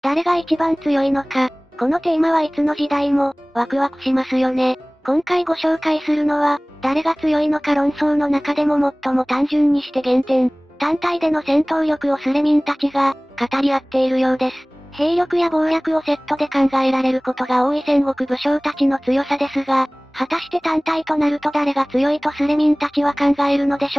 誰が一番強いのか、このテーマはいつの時代も、ワクワクしますよね。今回ご紹介するのは、誰が強いのか論争の中でも最も単純にして減点。単体での戦闘力をスレミンたちが、語り合っているようです。兵力や謀略をセットで考えられることが多い戦国武将たちの強さですが、果たして単体となると誰が強いとスレミンたちは考えるのでし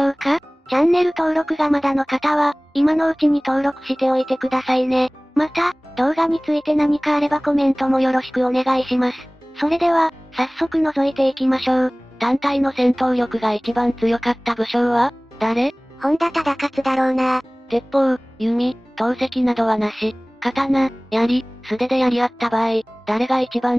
ょうか？チャンネル登録がまだの方は、今のうちに登録しておいてくださいね。また、動画について何かあればコメントもよろしくお願いします。それでは、早速覗いていきましょう。単体の戦闘力が一番強かった武将は誰？本田忠勝だろうな。鉄砲、弓、投石などはなし。刀、槍、素手でやり合った場合、誰が一番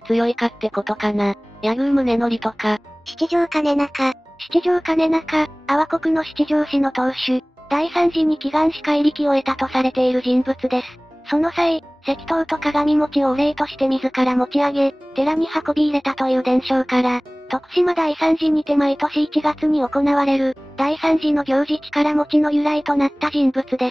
強いかってことかな。柳生宗則とか。七条金中。七条金中、阿波国の七条氏の当主。第三次に祈願し怪力を得たとされている人物です。その際、石灯と鏡餅をお礼として自ら持ち上げ、寺に運び入れたという伝承から、徳島第三次にて毎年1月に行われる、第三次の行事力持ちの由来となった人物で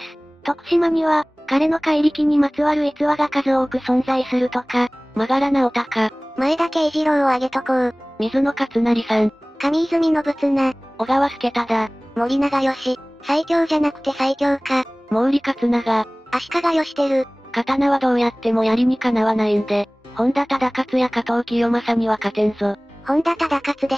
す。徳島には、彼の怪力にまつわる逸話が数多く存在するとか、まがら直隆、前田慶次郎を挙げとこう。水野勝成さん、上泉信綱、小川助忠、森永義、最強じゃなくて最強か、毛利勝長、足利義輝、刀はどうやっても槍にかなわないんで、本田忠勝や加藤清正には勝てんぞ。本田忠勝で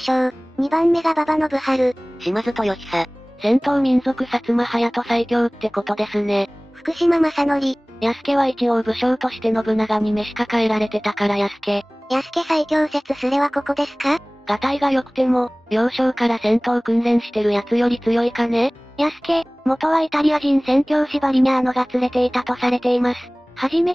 しょう。2番目が馬場信春、島津豊久。戦闘民族薩摩隼人最強ってことですね。福島正則、安家は一応武将として信長に召し抱えられてたから安家。安家最強説すれはここですか？ガタイが良くても、幼少から戦闘訓練してる奴より強いかね？安家、元はイタリア人宣教師バリニャーノが連れていたとされています。初め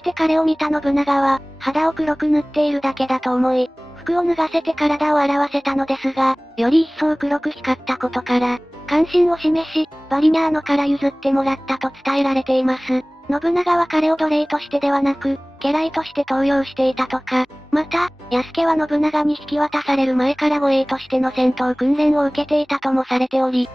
て彼を見た信長は、肌を黒く塗っているだけだと思い、服を脱がせて体を洗わせたのですが、より一層黒く光ったことから、関心を示し、バリニャーノから譲ってもらったと伝えられています。信長は彼を奴隷としてではなく、家来として登用していたとか、また、安家は信長に引き渡される前から護衛としての戦闘訓練を受けていたともされており、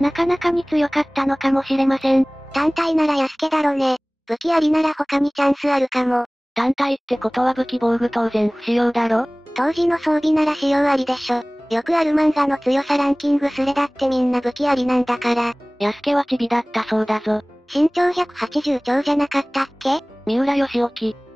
なかなかに強かったのかもしれません。単体なら安家だろね。武器ありなら他にチャンスあるかも。単体ってことは武器防具当然不使用だろ？当時の装備なら使用ありでしょ。よくある漫画の強さランキングスレだってみんな武器ありなんだから。安家はチビだったそうだぞ。身長180超じゃなかったっけ？三浦義興。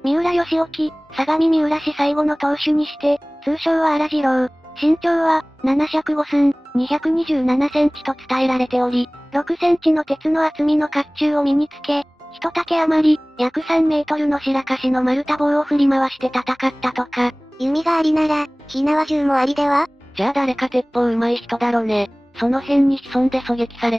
三浦義興、相模三浦市最後の当主にして、通称は荒次郎。身長は、7尺5寸、227センチと伝えられており、6センチの鉄の厚みの甲冑を身につけ、一丈余り、約3メートルの白樫の丸太棒を振り回して戦ったとか。弓がありなら、火縄銃もありでは？じゃあ誰か鉄砲上手い人だろね。その辺に潜んで狙撃され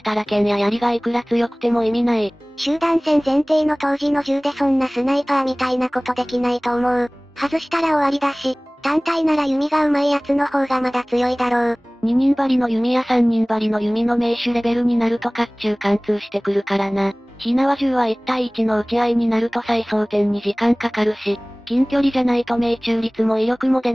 たら剣や槍がいくら強くても意味ない。集団戦前提の当時の銃でそんなスナイパーみたいなことできないと思う。外したら終わりだし、単体なら弓が上手いやつの方がまだ強いだろう。二人針の弓や三人針の弓の名手レベルになると甲冑貫通してくるからな。火縄銃は1対1の打ち合いになると再装填に時間かかるし、近距離じゃないと命中率も威力も出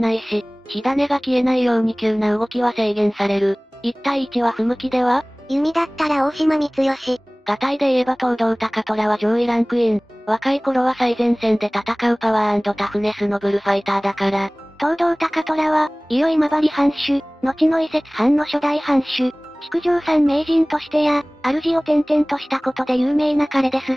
ないし、火種が消えないように急な動きは制限される。1対1は不向きでは弓だったら大島光義。ガタイで言えば東堂高虎は上位ランクイン。若い頃は最前線で戦うパワータフネスのブルファイターだから。東堂高虎は、伊予今治藩主、後の移設藩の初代藩主、築城さん名人としてや、主を転々としたことで有名な彼です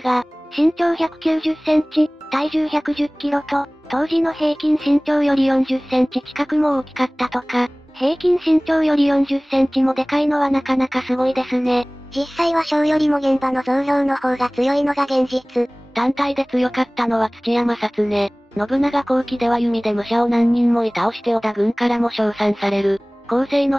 が、身長190センチ、体重110キロと、当時の平均身長より40センチ近くも大きかったとか、平均身長より40センチもでかいのはなかなかすごいですね。実際は小よりも現場の増量の方が強いのが現実。単体で強かったのは土山薩ね。信長後期では弓で武者を何人もい倒して織田軍からも称賛される。後世の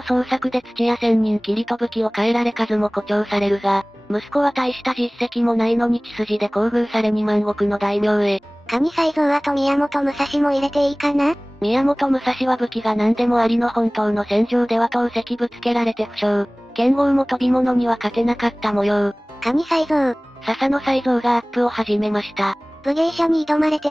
創作で土屋千人切り飛ぶ気を変えられ数も誇張されるが、息子は大した実績もないのに血筋で厚遇され2万石の大名へ。神才蔵あと宮本武蔵も入れていいかな？宮本武蔵は武器が何でもありの本当の戦場では投石ぶつけられて負傷。剣豪も飛び物には勝てなかった模様。神才蔵。笹野才蔵がアップを始めました。武芸者に挑まれて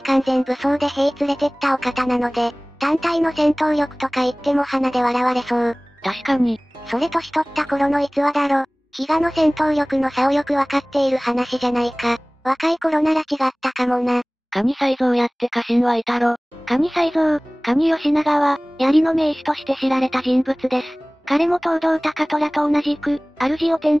完全武装で兵連れてったお方なので、単体の戦闘力とか言っても鼻で笑われそう。確かに。それ年取った頃の逸話だろ。比嘉の戦闘力の差をよくわかっている話じゃないか。若い頃なら違ったかもな。蟹才蔵やって家臣はいたろ。蟹才蔵、蟹吉長は、槍の名手として知られた人物です。彼も東堂高虎と同じく、主を転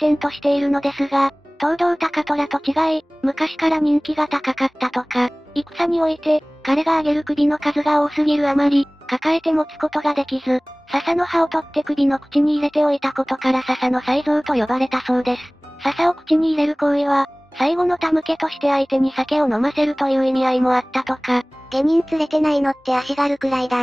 々としているのですが、東堂高虎と違い、昔から人気が高かったとか、戦において、彼が挙げる首の数が多すぎるあまり、抱えて持つことができず、笹の葉を取って首の口に入れておいたことから笹の才蔵と呼ばれたそうです。笹を口に入れる行為は、最後の手向けとして相手に酒を飲ませるという意味合いもあったとか。下人連れてないのって足軽くらいだ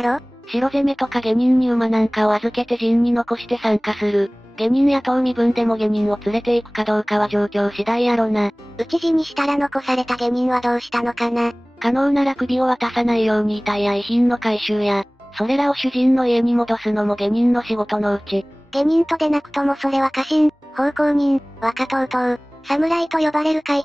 ろ？白攻めとか下人に馬なんかを預けて陣に残して参加する。下人雇う身分でも下人を連れて行くかどうかは状況次第やろな。討ち死にしたら残された下人はどうしたのかな？可能なら首を渡さないように遺体や遺品の回収や、それらを主人の家に戻すのも下人の仕事のうち。下人とでなくともそれは家臣、奉公人、若党党、侍と呼ばれる階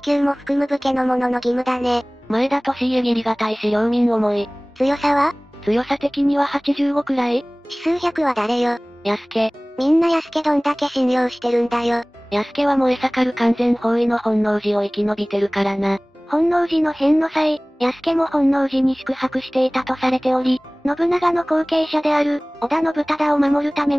級も含む武家の者の義務だね。前田利家義理がたいし領民思い。強さは？強さ的には85くらい指数百は誰よ？安家。みんな安家どんだけ信用してるんだよ。安家は燃え盛る完全包囲の本能寺を生き延びてるからな。本能寺の変の際、安家も本能寺に宿泊していたとされており、信長の後継者である、織田信忠を守るため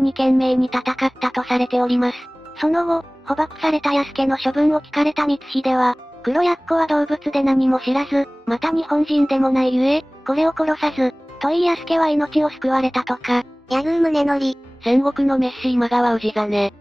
に懸命に戦ったとされております。その後、捕獲された安家の処分を聞かれた光秀は、黒やっこは動物で何も知らず、また日本人でもないゆえ、これを殺さず、と言い安家は命を救われたとか。ヤグー宗則。戦国のメッシ今川氏真。え？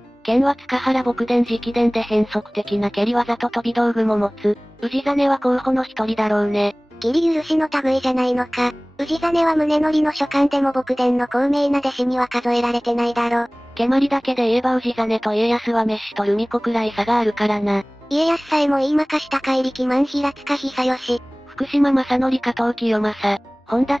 剣は塚原牧伝直伝で変則的な蹴り技と飛び道具も持つ。氏真は候補の一人だろうね。義理許しの類じゃないのか。氏真は宗則の書簡でも牧伝の高名な弟子には数えられてないだろ。蹴鞠だけで言えば氏真と家康はメッシとルミ子くらい差があるからな。家康さえも言いまかした怪力万平塚久義。福島正則加藤清正。本田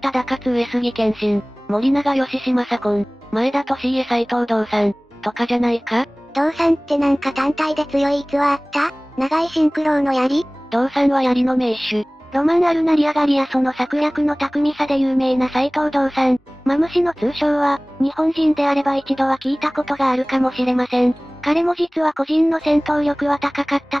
忠勝上杉謙信。森永義島左近。前田利家斎藤道さん。とかじゃないか？道さんってなんか単体で強い逸話あった？長いシンクローの槍？道さんは槍の名手。ロマンある成り上がりやその策略の巧みさで有名な斎藤道さん。マムシの通称は、日本人であれば一度は聞いたことがあるかもしれません。彼も実は個人の戦闘力は高かった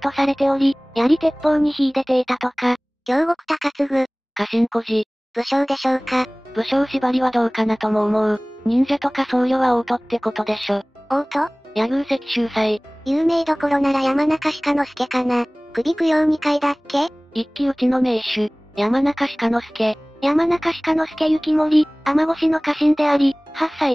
とされており、槍鉄砲に秀でていたとか。京極高次。家臣孤児。武将でしょうか。武将縛りはどうかなとも思う。忍者とか僧侶は王都ってことでしょ。王都柳宮石秀才。有名どころなら山中鹿之助かな。首供養2回だっけ？一騎打ちの名手、山中鹿之助。山中鹿之助雪森、雨越の家臣であり、8歳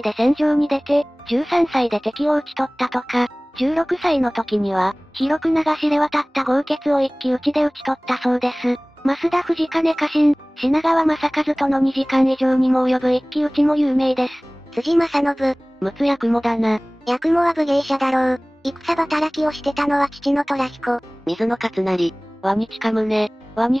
で戦場に出て、13歳で敵を討ち取ったとか、16歳の時には、広く流しれ渡った豪傑を一騎打ちで討ち取ったそうです。増田藤金家臣、品川正和との2時間以上にも及ぶ一騎打ちも有名です。辻正信。陸奥八雲だな。八雲は武芸者だろう。戦働きをしてたのは父の虎彦。水野勝成。ワニ近宗。ワニ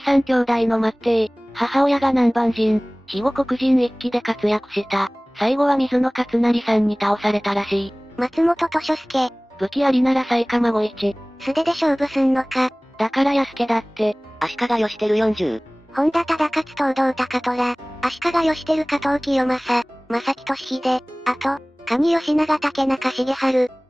三兄弟の末帝。母親が南蛮人。肥後黒人一揆で活躍した。最後は水野勝成さんに倒されたらしい。松本敏介。武器ありなら最下孫一。素手で勝負すんのか。だから安家だって。足利義輝40。本田忠勝東堂高虎。足利義輝加藤清正。正木俊秀。あと、上吉長竹中重春。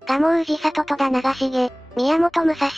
蒲生氏里戸田長重。宮本武蔵。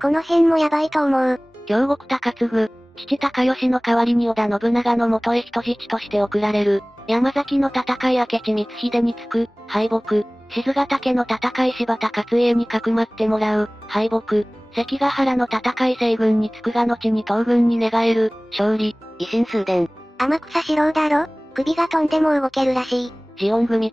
この辺もやばいと思う。京極高次。父高吉の代わりに織田信長の元へ人質として送られる。山崎の戦い明智光秀につく、敗北。静ヶ岳の戦い柴田勝家にかくまってもらう、敗北。関ヶ原の戦い西軍につくが後に東軍に寝返る、勝利。維新数伝。天草四郎だろ？首が飛んでも動けるらしい。ジオングみ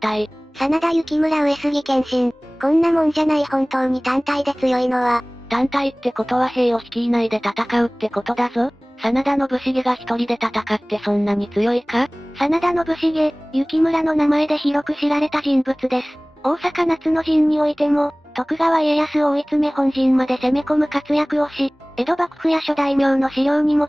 たい。真田幸村上杉謙信。こんなもんじゃない本当に単体で強いのは。単体ってことは兵を率いないで戦うってことだぞ。真田信繁が一人で戦ってそんなに強いか？真田信繁、幸村の名前で広く知られた人物です。大阪夏の陣においても、徳川家康を追い詰め本陣まで攻め込む活躍をし、江戸幕府や諸大名の資料にも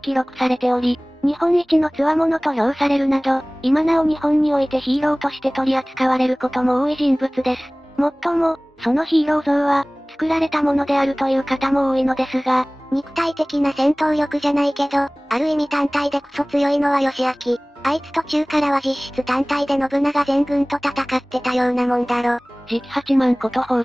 記録されており、日本一の強者と評されるなど、今なお日本においてヒーローとして取り扱われることも多い人物です。もっとも、そのヒーロー像は、作られたものであるという方も多いのですが、肉体的な戦闘力じゃないけど、ある意味単体でクソ強いのは義明。あいつ途中からは実質単体で信長全軍と戦ってたようなもんだろ。次期八万こと北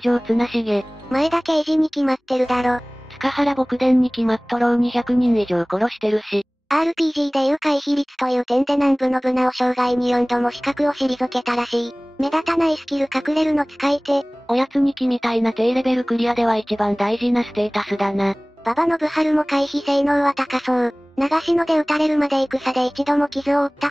条綱重。前田刑事に決まってるだろ。塚原牧伝に決まっとろう200人以上殺してるし、RPG でいう回避率という点で南部のブナを生涯に4度も資格を退けたらしい。目立たないスキル隠れるの使い手。おやつにきみたいな低レベルクリアでは一番大事なステータスだな。馬場信春も回避性能は高そう。長篠で撃たれるまで戦で一度も傷を負った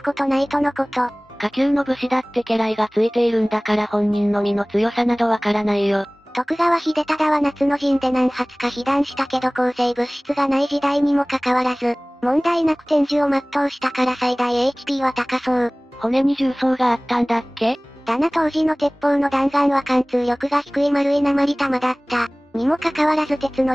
ことないとのこと。下級の武士だって家来がついているんだから本人の身の強さなどわからないよ。徳川秀忠は夏の陣で何発か被弾したけど抗生物質がない時代にもかかわらず、問題なく展示を全うしたから最大 HP は高そう。骨に重曹があったんだっけ？だな当時の鉄砲の弾丸は貫通力が低い丸い鉛弾だった。にもかかわらず鉄の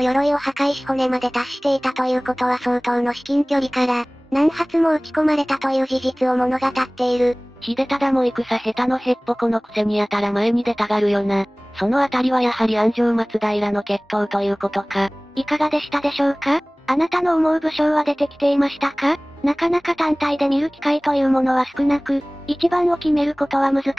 鎧を破壊し骨まで達していたということは相当の至近距離から、何発も撃ち込まれたという事実を物語っている。秀忠も戦下手のへっぽこのくせにやたら前に出たがるよな。そのあたりはやはり安城松平の決闘ということか。いかがでしたでしょうか？あなたの思う武将は出てきていましたか？なかなか単体で見る機会というものは少なく、一番を決めることは難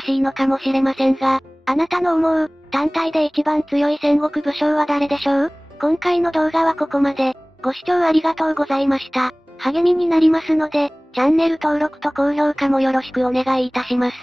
しいのかもしれませんが、あなたの思う、単体で一番強い戦国武将は誰でしょう？今回の動画はここまで。ご視聴ありがとうございました。励みになりますので、チャンネル登録と高評価もよろしくお願いいたします。